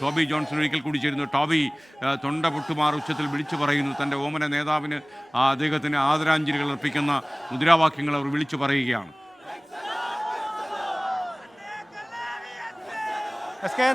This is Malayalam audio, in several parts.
ടോബി ജോൺസൺ ഒരിക്കൽ കൂടി ചേരുന്നു. ടോബി തൊണ്ട പൊട്ടുമാർ ഉച്ചത്തിൽ വിളിച്ചു പറയുന്നു. തന്റെ ഓമന നേതാവിന് അദ്ദേഹത്തിന് ആദരാഞ്ജലികൾ അർപ്പിക്കുന്ന മുദ്രാവാക്യങ്ങൾ അവർ വിളിച്ചു പറയുകയാണ്.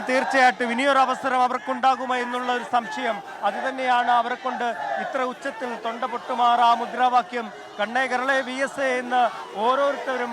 തീർച്ചയായിട്ടും ഇനിയൊരു അവസരം അവർക്കുണ്ടാകുമോ എന്നുള്ള ഒരു സംശയം അത് തന്നെയാണ് അവരെ കൊണ്ട് ഇത്ര ഉച്ചത്തിൽ തൊണ്ട പൊട്ടുമാറ മുദ്രാവാക്യം കണ്ണേ കരളെ വി എസ് എ എന്ന് ഓരോരുത്തരും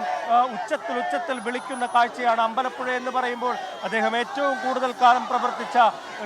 ഉച്ചത്തിൽ ഉച്ചത്തിൽ വിളിക്കുന്ന കാഴ്ചയാണ് അമ്പലപ്പുഴ എന്ന് പറയുമ്പോൾ അദ്ദേഹം ഏറ്റവും കൂടുതൽ കാലം പ്രവർത്തിച്ച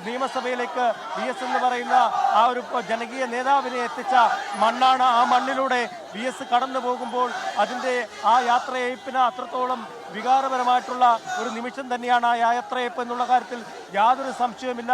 നിയമസഭയിലേക്ക് വി എസ് എന്ന് പറയുന്ന ആ ഒരു ജനകീയ നേതാവിനെ എത്തിച്ച മണ്ണാണ് ആ മണ്ണിലൂടെ വി എസ് കടന്നു പോകുമ്പോൾ അതിന്റെ ആ യാത്രയയപ്പിന് അത്രത്തോളം വികാരപരമായിട്ടുള്ള ഒരു നിമിഷം തന്നെയാണ് ആ യാത്രയപ്പ് എന്നുള്ള കാര്യത്തിൽ യാതൊരു സംശയവുമില്ല.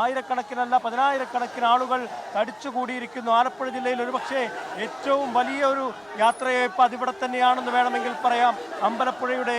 ആയിരക്കണക്കിനല്ല പതിനായിരക്കണക്കിന് ആളുകൾ തടിച്ചുകൂടിയിരിക്കുന്നു. ആലപ്പുഴ ജില്ലയിൽ ഒരുപക്ഷെ ഏറ്റവും വലിയ ഒരു യാത്രയയപ്പ് അതിവിടെ തന്നെയാണെന്ന് വേണമെങ്കിൽ പറയാം. അമ്പലപ്പുഴയുടെ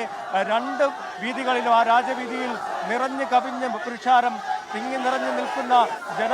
രണ്ട് വീതികളിലും ആ രാജവീതിയിൽ നിറഞ്ഞു കവിഞ്ഞ് പുരുഷാരം തിങ്ങി നിറഞ്ഞു നിൽക്കുന്ന ജന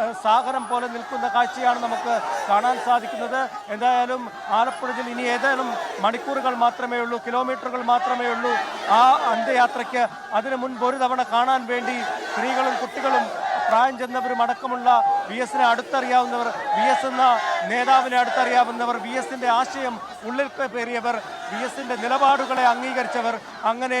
സാഗരം പോലെ നിൽക്കുന്ന കാഴ്ചയാണ് നമുക്ക് കാണാൻ സാധിക്കുന്നത്. എന്തായാലും ആലപ്പുഴ ജില്ല ഇനി ഏതായാലും മണിക്കൂറുകൾ മാത്രമേ ഉള്ളൂ കിലോമീറ്ററുകൾ മാത്രമേ ഉള്ളൂ ആ അന്ത്യയാത്രയ്ക്ക്. അതിനു മുൻപ് ഒരു തവണ കാണാൻ വേണ്ടി സ്ത്രീകളും കുട്ടികളും പ്രായം ചെന്നവരും അടക്കമുള്ള വി എസിനെ അടുത്തറിയാവുന്നവർ വി എസ് എന്ന നേതാവിനെ അടുത്തറിയാവുന്നവർ വി എസിന്റെ ആശയം ഉള്ളിൽ പേറിയവർ വി എസിന്റെ നിലപാടുകളെ അംഗീകരിച്ചവർ അങ്ങനെ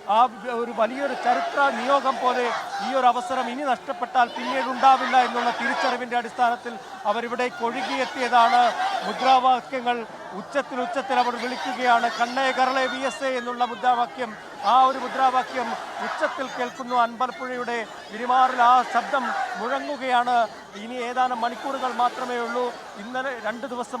ആ ഒരു വലിയൊരു ചരിത്ര നിയോഗം പോലെ ഈ ഒരു അവസരം ഇനി നഷ്ടപ്പെട്ടാൽ പിന്നീട് ഉണ്ടാവില്ല എന്നുള്ള തിരിച്ചറിവിന്റെ അടിസ്ഥാനത്തിൽ അവരിവിടെ കൊഴുകിയെത്തിയതാണ്. മുദ്രാവാക്യങ്ങൾ ഉച്ചത്തിൽ ഉച്ചത്തിൽ അവർ വിളിക്കുകയാണ്. കണ്ണേ കരളെ വി എസ് എ എന്നുള്ള മുദ്രാവാക്യം ആ ഒരു മുദ്രാവാക്യം ഉച്ചത്തിൽ കേൾക്കുന്നു. അൻപൽപ്പുഴയുടെ വിരിമാറിൽ ആ ശബ്ദം മുഴങ്ങുകയാണ്. ഇനി ഏതാനും മണിക്കൂറുകൾ മാത്രമേ ഉള്ളൂ. ഇന്നലെ രണ്ട് ദിവസം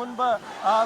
മുൻപ്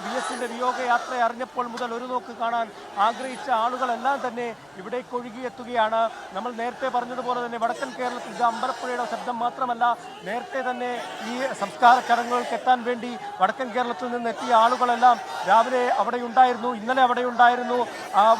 വി എസിന്റെ വിയോഗയാത്ര അറിഞ്ഞപ്പോൾ മുതൽ ഒരു നോക്ക് കാണാൻ ആഗ്രഹിച്ച ആളുകളെല്ലാം തന്നെ ഇവിടേക്ക് ഒഴുകിയെത്തുകയാണ്. നമ്മൾ നേരത്തെ പറഞ്ഞതുപോലെ തന്നെ വടക്കൻ കേരളത്തിൽ ഇത് അമ്പലപ്പുഴയുടെ ശബ്ദം മാത്രമല്ല നേരത്തെ തന്നെ ഈ സംസ്കാര ചടങ്ങുകൾക്ക് എത്താൻ വേണ്ടി വടക്കൻ കേരളത്തിൽ നിന്ന് എത്തിയ ആളുകളെല്ലാം രാവിലെ അവിടെ ഉണ്ടായിരുന്നു ഇന്നലെ അവിടെ ഉണ്ടായിരുന്നു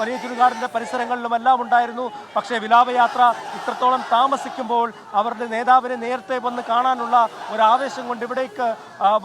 വലിയ ചുരുകാടിന്റെ പരിസരങ്ങളിലുമെല്ലാം ഉണ്ടായിരുന്നു. പക്ഷേ വിലാപയാത്ര ഇത്രത്തോളം താമസിക്കുമ്പോൾ അവരുടെ നേതാവിനെ നേരത്തെ വന്ന് കാണാനുള്ള ഒരു ആവേശം കൊണ്ട് ഇവിടേക്ക്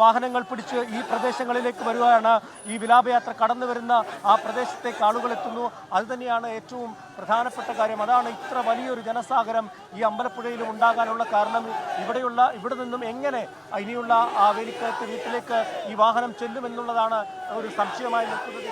വാഹനങ്ങൾ പിടിച്ച് ഈ പ്രദേശങ്ങളിലേക്ക് വരികയാണ് ഈ വിലാപയാത്ര കടന്നു വരുന്ന ആ പ്രദേശത്തേക്ക് ആളുകൾ എത്തുന്നു. അതുതന്നെയാണ് ഏറ്റവും പ്രധാനപ്പെട്ട കാര്യം. അതാണ് ഇത്ര വലിയൊരു ജനസാഗരം ഈ അമ്പലപ്പുഴയിലും ഉണ്ടാകാനുള്ള കാരണം. ഇവിടെയുള്ള ഇവിടെ നിന്നും എങ്ങനെ ഇനിയുള്ള ആ വേലിക്കകത്ത് വീട്ടിലേക്ക് ഈ വാഹനം ചെല്ലുമെന്നുള്ളതാണ് ഒരു സംശയമായി നിൽക്കുന്നത്.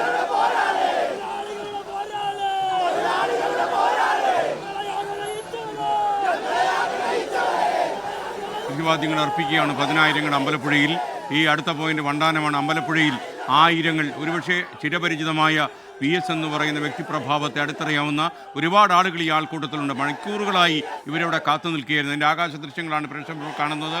അഭിവാദ്യങ്ങൾ അർപ്പിക്കുകയാണ് പതിനായിരങ്ങൾ അമ്പലപ്പുഴയിൽ. ഈ അടുത്ത പോയിന്റ് വണ്ടാനമാണ്. അമ്പലപ്പുഴയിൽ ആയിരങ്ങൾ ഒരുപക്ഷെ ചിരപരിചിതമായ വി എസ് എന്ന് പറയുന്ന വ്യക്തിപ്രഭാവത്തെ അടുത്തറിയാവുന്ന ഒരുപാട് ആളുകൾ ഈ ആൾക്കൂട്ടത്തിലുണ്ട്. മണിക്കൂറുകളായി ഇവരവിടെ കാത്തു നിൽക്കുകയായിരുന്നു. എന്റെ ആകാശ ദൃശ്യങ്ങളാണ് പ്രേക്ഷകർ കാണുന്നത്.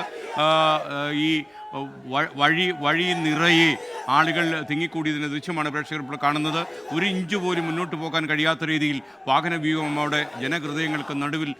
ഈ വഴി വഴി നിറയെ ആളുകൾ തിങ്ങിക്കൂടിയതിന്റെ ദൃശ്യമാണ് പ്രേക്ഷകർ ഇപ്പോൾ കാണുന്നത്. ഒരു ഇഞ്ച് പോലും മുന്നോട്ട് പോകാൻ കഴിയാത്ത രീതിയിൽ വാഹന വ്യൂഹം അവിടെ ജനഹൃദയങ്ങൾക്ക് നടുവിൽ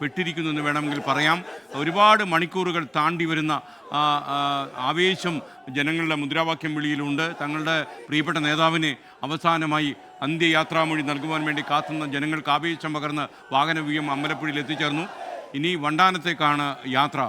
പെട്ടിരിക്കുന്നു എന്ന് വേണമെങ്കിൽ പറയാം. ഒരുപാട് മണിക്കൂറുകൾ താണ്ടി വരുന്ന ആവേശം ജനങ്ങളുടെ മുദ്രാവാക്യം വിളിയിലുണ്ട്. തങ്ങളുടെ പ്രിയപ്പെട്ട നേതാവിനെ അവസാനമായി അന്ത്യയാത്രാമൊഴി നൽകുവാൻ വേണ്ടി കാത്തുന്ന ജനങ്ങൾക്ക് ആവേശം പകർന്ന് വാഹന വ്യൂഹം അമ്പലപ്പുഴയിൽ എത്തിച്ചേർന്നു. ഇനി വണ്ടാനത്തേക്കാണ് യാത്ര.